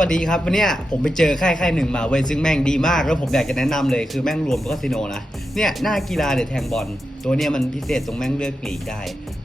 วัสดีครับวันเนี้ยผมไปเจอค่ายค่ายหนึ่งมาเว้ยซึ่งแม่งดีมาก แล้วผมอยากจะแนะนำเลยคือแม่งรวมคาสิโนนะเนี่ยหน้ากีฬาเดี๋ยวแทงบอลตัวเนี้ยมันพิเศษตรงแม่งเลือกลีกได้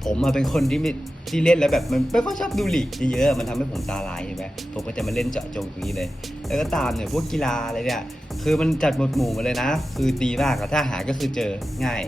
ผมมาเป็นคนที่ม่ที่เล่นแล้วแบบมันไม่ค่อยชอบดูหลีกเยอะๆมันทำให้ผมตาลายใช่ไหมผมก็จะมาเล่นเจาะจงตรงนี้เลย แล้วก็ตามเนี่ยพวกกีฬาอะไรเนี่ยคือมันจัดหมวดหมู่มาเลยนะ คือดีมากอะถ้าหาก็คือเจอง่าย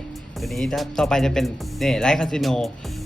ตัวนี้ถ้าต่อไปจะเป็นเนี่ยไลฟ์คาสิโน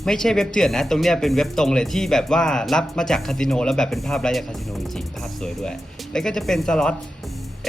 ไม่ใช่เว็บเถื่อนนะ ตรงเนี้ยเป็นเว็บตรงเลยที่แบบว่ารับมาจากคาสิโนแล้วแบบเป็นภาพไลฟ์จากคาสิโนจริงภาพสวยด้วย แล้วก็จะเป็นสล็อต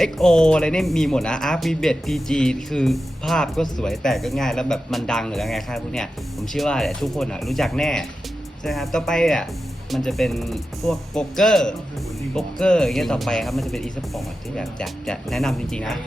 XO อะไรเนี่ยมีหมดนะ Arc มีเบ็ด PG คือภาพก็สวยแต่ก็ง่ายแล้วแบบมันดังอยู่แล้วไงครับพวกเนี้ยผมเชื่อว่าเนี่ยทุกคนอะรู้จักแน่ใช่ไหมครับต่อไปอะ มันจะเป็นพวกโป๊กเกอร์โป๊กเกอร์อย่างเงี้ยต่อไปครับมันจะเป็นอีสปอร์ตที่แบบอยากจะแนะนำจริงๆนะ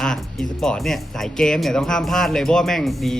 อะอีสปอร์ตเนี่ยสายเกมเนี่ยต้องห้ามพลาดเลยเพราะว่าแม่งดี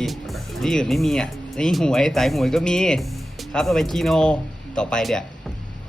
ที่อื่นไม่มีอะนี่หวยสายหวยก็มี ครับต่อไปคีโนต่อไปเนี่ย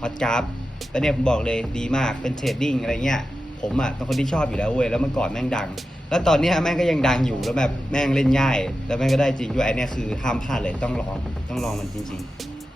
ฮอตกราฟแล้วเนี่ยผมบอกเลยดีมากเป็นเทรดดิ้งอะไรเงี้ยผมอะเป็นคนที่ชอบอยู่แล้วเว้ยแล้วเมื่อก่อนแม่งดัง แล้วตอนเนี้ยแม่งก็ยังดังอยู่แล้วแบบแม่งเล่นง่าย แล้วแม่งก็ได้จริงด้วยไอเนี่ยคือห้ามพลาดเลยต้องลองต้องลองมันจริง ๆ